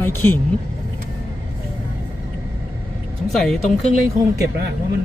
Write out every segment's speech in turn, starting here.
ลายขิง สงสัยตรงเครื่องเล่นคงเก็บแล้วอะว่ามัน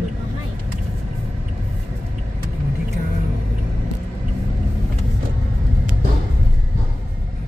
วันที่เก้า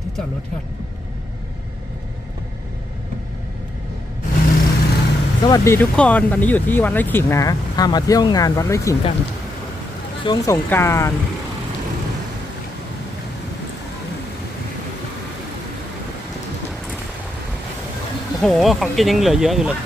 ที่จอดรถก่อนสวัสดีทุกคนตอนนี้อยู่ที่วัดไร่ขิงนะ พามาเที่ยวงานวัดไร่ขิงกัน ช่วงสงกราร โห ของกินยังเหลือเยอะอยู่เลย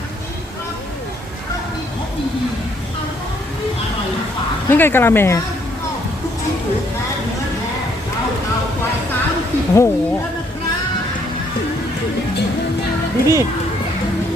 นี่ไงกะละแมโอ้โห ดูดิ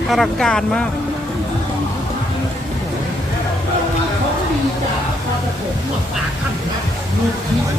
อลังการมาก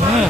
อืม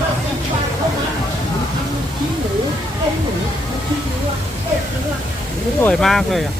สวยมากเลยอะ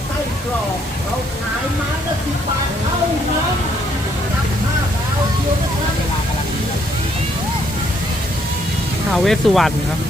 ท้าวเวสสุวรรณครับ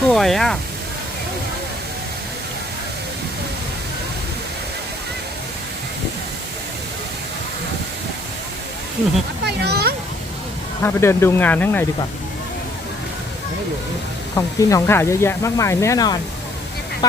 สวยอะปล่อยน้องพาไปเดินดูงานข้างในดีกว่า ของกินของขายเยอะแยะมากมายแน่นอน ไป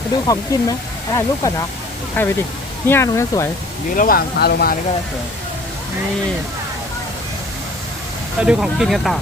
ไปดูของกินไหมไปถ่ายรูปก่อนเนาะไปไปดินี่งานตรงนี้สวยยืนระหว่างพาลงมานี่ก็สวยนี่ไปดูของกินกันต่อ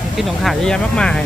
ของกินของขายเยอะแยะมากมาย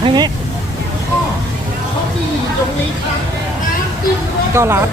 ทางนี้ก็ร้าน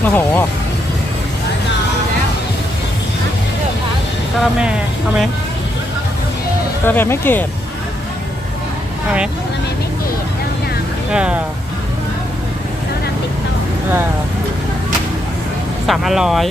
โอ้โหกะละแมเอาไหมกะละแมไม่เกรดเอาไหมละเมไม่เกตเจ้าดังเออเจ้าดังติ๊กต็อกเออสามพันร้อย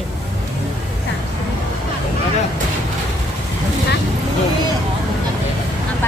ค่ะแล้วเนี่ยนะเอาไป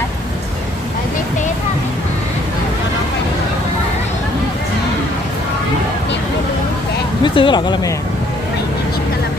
ไปเล็กเต้ท่า ไม่ซื้อหรอกะละแมไม่กินกะละเม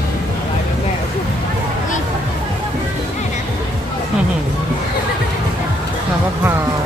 อุ้ยได้นะอื้อหือน้ำมะพร้าว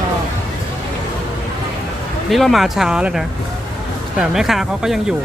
ยอนี่เรามาช้าแล้วนะ แต่แม่ค้าเขาก็ยังอยู่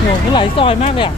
โหมีหลายซอยมากเลยอะ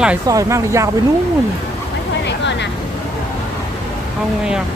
หลายซอยมากเลยยาวไปนู่นไว้ซอยไหนก่อนอะเอาไงอะ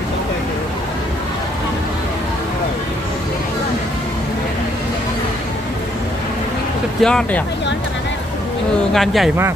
สุดยอดเลยอะค่อยย้อนกลับมาได้ไหมเอองานใหญ่มาก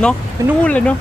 เนาะไปนู่นเลยเนาะ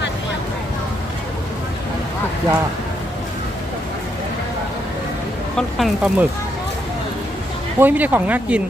ปัดเดียวสุดยอดค่อน ข้างปลาหมึกโอ้ยไม่ได้ของน่ากิน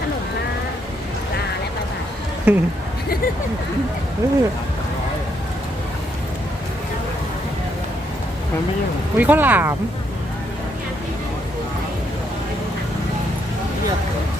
ขนมมาปลาและปลาบาทมันไม่ยังอุ้ยข้าวหลาม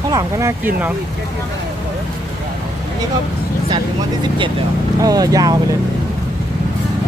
ข้าวหลามก็น่ากินเนาะนี่เขา จัดถึงวันที่ 17เลยเหรอเออยาวไปเลย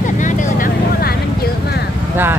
แต่หน้าเดินนะเพราะว่าร้านมันเยอะมาก ได้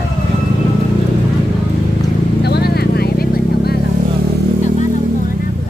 แต่ว่ามันหลากหลายไม่เหมือนแถวบ้านเราแถวบ้านเรามองแล้วน่าเบื่อ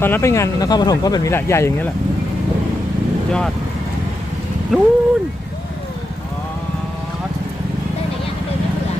ตอนนั้นไปงานนครปฐมก็แบบนี้แหละ ใหญ่อย่างนี้ยแหละ ยอด นู่น เดินอย่างเงี้ยเดินไม่เบื่อ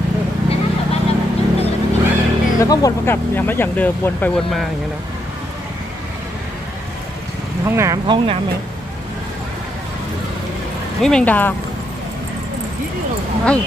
แต่ถ้าแถวบ้านเรามันยุ่งนึง แล้วก็มีร้านเดินแล้วก็วนกลับอย่างไม่อย่างเดิมวนไปวนมาอย่างเงี้ยนะมีห้องน้ำห้องน้ำไหมนี่แมงดาเอ้ย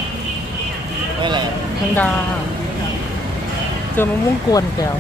ไม่อะไรแมงดา เจอมะม่วงกวนแก้ว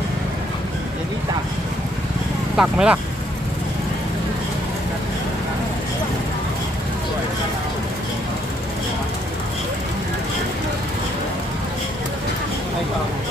เดี๋ยวนี้จับตักไหมล่ะ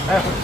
เอ้ยคนไ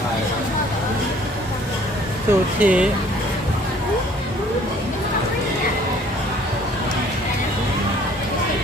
ทย ซูชิ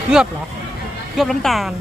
เคลือบเหรอเคลือบน้ำตาล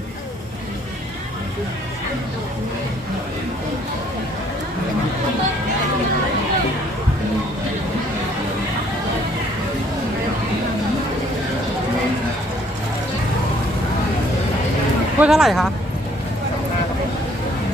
ถ้วยเท่าไหร่คะ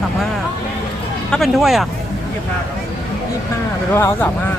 สามห้าถ้าเป็นถ้วยอะยี่สิบห้าครับ ห้าเป็นมะพร้าวสามห้า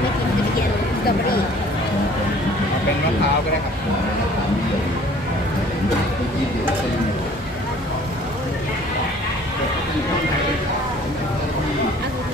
ไม่กินกระเทียมสตรอเบอรี่เอาเป็นมะพร้าวก็ได้ครับ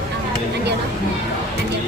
เอาอันเดียวเนาะอันเดียว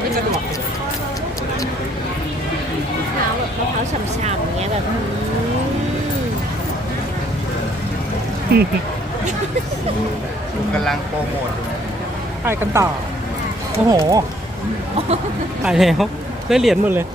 ไม่สะดวกมะพร้าวแบบมะพร้าวฉ่ำๆเงี้ยแบบ อืมกำลังโปรโมทอยู่ไปกันต่อ โอ้โหตายแล้วได้เหรียญหมดเลย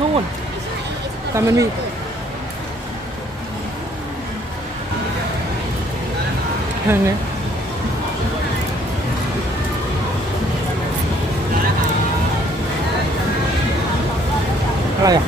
นู่น แต่มันมี ทางนี้อะไรอะ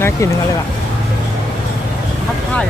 น่ากินทั้งนั้นเลยล่ะทักทาย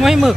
ไม่หมึก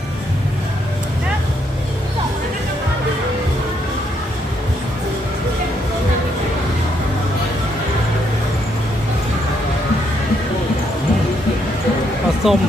ปลาส้ม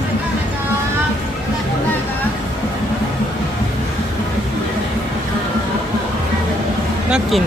น่ากิน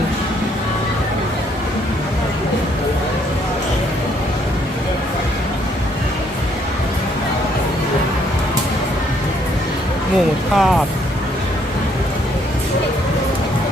หมูทอด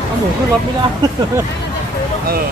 เอาหมูขึ้นรถไม่ได้ เออ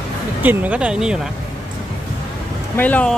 กลิ่นมันก็จะไอ้นี่อยู่นะ ไม่รอ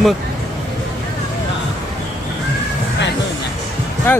หมึกแปดหมื่นไงเอ้า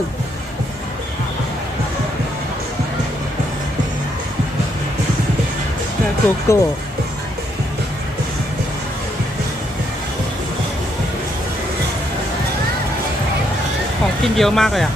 โกโก้ ของกินเยอะมากเลยอะ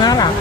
น่ารัก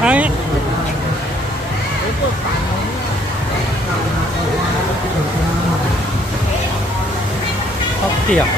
ไอ้ข้าวเกรียบ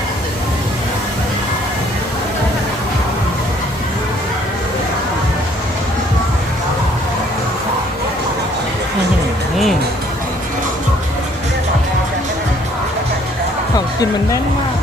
ของกินมันแน่นมาก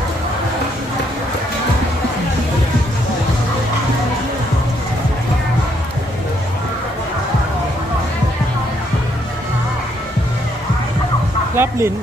รับลิ้น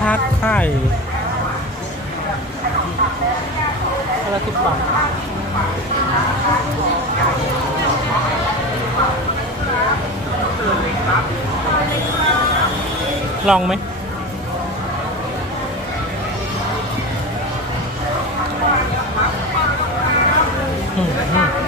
ทาดไข่อนละสิบบาทล องไหมอืมอืม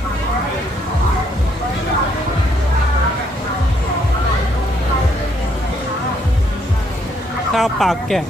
คาปากแกะ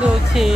ดูชี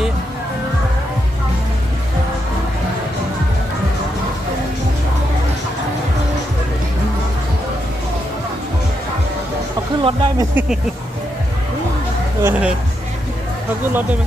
เขาขึ้นรถได้ไหมเขาขึ้นรถได้ไหม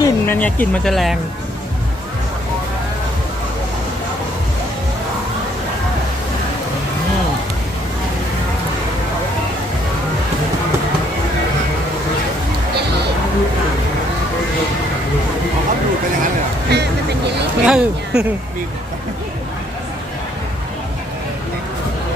กลิ่นมันไงกลิ่นมันจะแรงอืมเขาดูดกันอย่างนั้นเลยเหรออ่ามันเป็นเยลลี่เออมี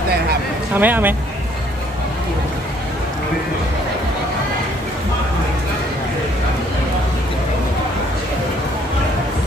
แต่ครับ เอาไหมเอาไหม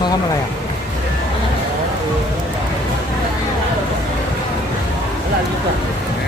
เขาทำอะไรอะ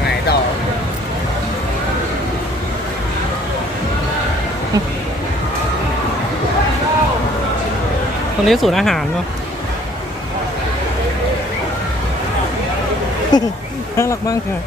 ไหนๆต่อตรงนี้ศูนย์อาหารเนาะน่ารักมากค่ะ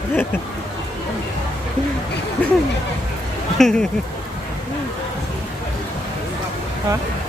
ฮะ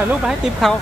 ถ่ายรูปไปให้ติ๊บเขา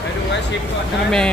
ไปดูว่าชิมก่อนคุณแม่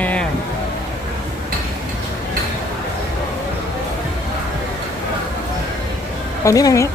ตรงนี้ตรงนี้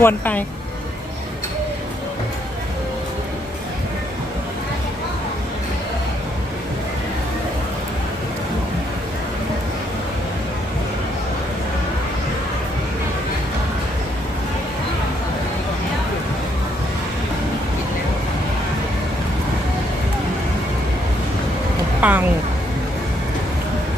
วนๆไป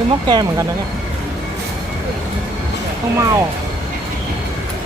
อยากซื้อหม้อแกงเหมือนกันนะเนี่ยข้าวเมา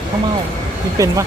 ข้าวเมามีเป็นปะ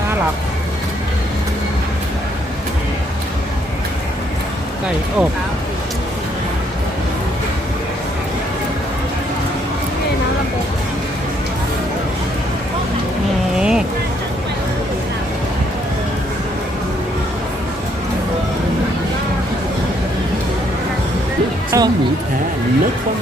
น่ารักไก่อบ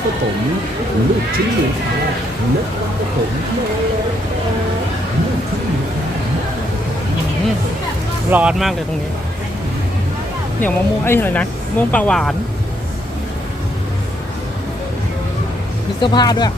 ปฐมลูกชิ้นหมูแท้นครปฐมอืมร้อนมากเลยตรงนี้ เหนียวมะม่วงไอ้อะไรนะมะม่วงปลาหวานมีเสื้อผ้าด้วย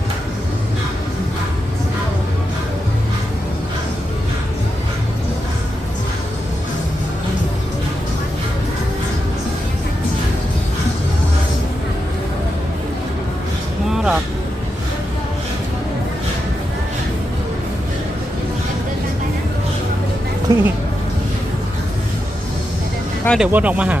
เดี๋ยววนออกมาหา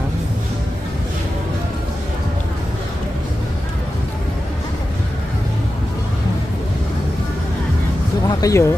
เสื้อผ้าก็เยอะ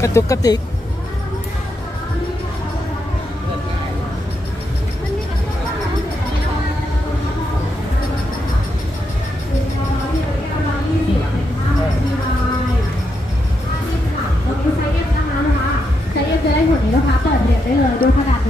กระตุกกระติก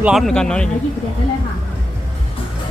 ร้อนเหมือนกันเนอะอย่างนี้หยิบเหรียญได้เลยค่ะ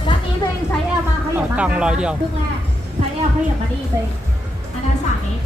ด้านนี้ตัวเองไซส์เอลมาขยับเอามาตังค์ร้อยเดียวครึ่งแรกไซส์เอลขยับมานี่ไปอันนั้นสามนี้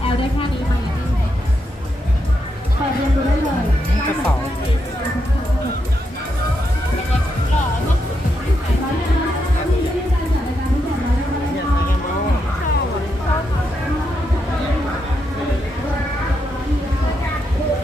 แอลได้แค่นี้มาอย่างนี้เปิดเรียนดูได้เลยกระเป๋า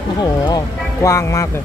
โอ้โห กว้างมากเลย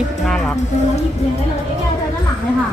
ยน่ารักเอ็กแอลเดินด้านหลังเลยค่ะ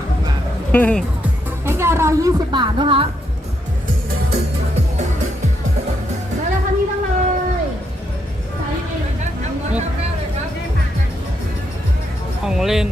เอ็กแอร้อยยี่สิบบาทนะคะแล้วราคานี้ตั้งเลยของเล่น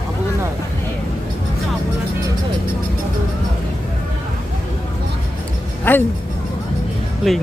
เอาปืนหน่อยจอบคนละที่เฉยไอ้ลิง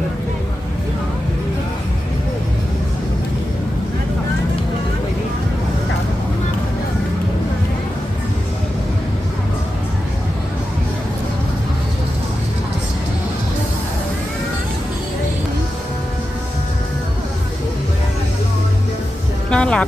น่ารัก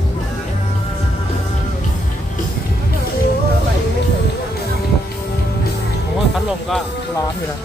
โอ้ยพัดลมก็ร้อนอยู่แล้ว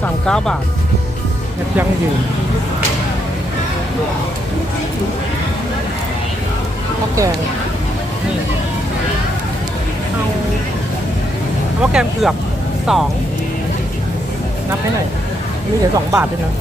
สามเก้าบาทยังยังอยู่ข้าวแกงนี่เอาข้าวแกงเผือกสองนับให้หน่อยนี่เดี๋ยวสองบาทด้วยนะ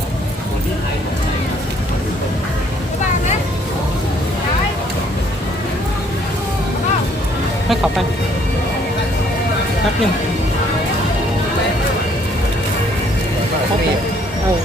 ให้เขาไปแป๊บหนึงครบแล้วเออ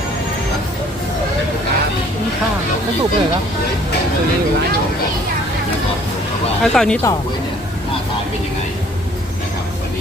นี่ค่ะไม่ถูกเลยแล้วไอ้ซอยนี้ต่อ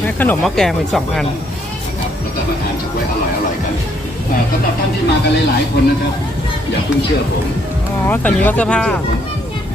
แม่ขนมหม้อแกงมาอีกสองอันแล้วก็มาทานช็อกโกแลตอร่อยอร่อยๆกันเอ่อสำหรับท่านที่มากันหลายๆคนนะครับ อย่าเพิ่งเชื่อผม อ๋อตอนนี้ก็เสื้อผ้า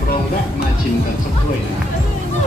ลองแวะมาชิมกันสักถ้วยนะว่าช็อกโก แ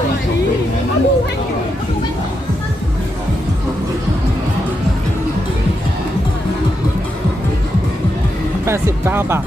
ปดสิบเก้าบาท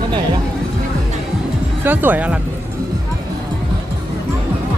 ก็ไหนอะเสื้อสวยอะไร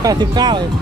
แปดสิบเก้าเอง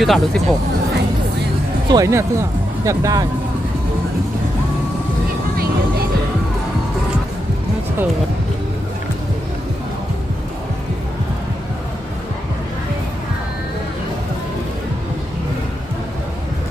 ีอยู่ต่อหรือสิบหกสวยเนี่ยเสื้ออยากได้น่าเชิด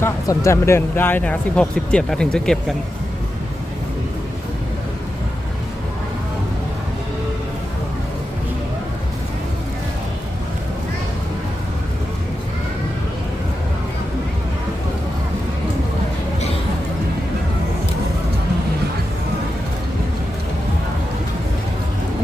ก็สนใจมาเดินได้นะสิบหกสิบเจ็ดถึงจะเก็บกัน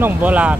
นมโบราณ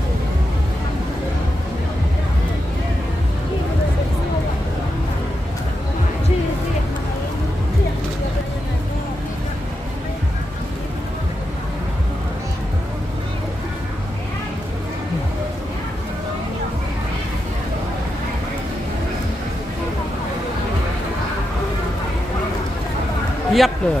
เพียบเลย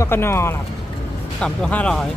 ก็กนอล่ะสามตัวห้าร้อย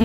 ม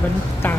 บนตา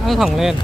เอาของเล่น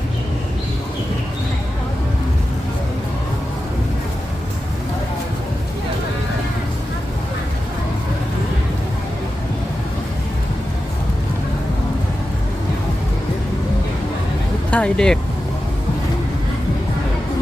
ไทยเด็ก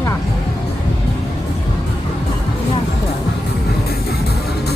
อยากอยากสวย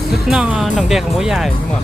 ชุดนอนของเด็กของผู้ใหญ่หมด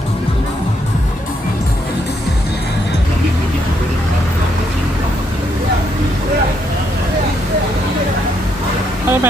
เอาไหม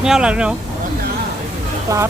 ไม่เอาอะไรแล้วเนาะรับ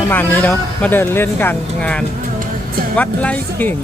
ประมาณนี้เนาะมาเดินเล่นกันงาน วัดไร่ขิง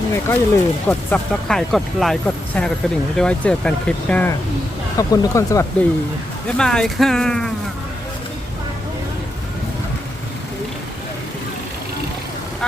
ยังไงก็อย่าลืมกด subscribe กดไลค์กดแชร์กดกระดิ่งให้ด้วยไว้เจอกันคลิปหน้า ขอบคุณทุกคนสวัสดี บ๊ายบายค่ะไ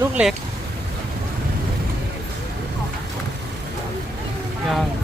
ลูกเล็กยัง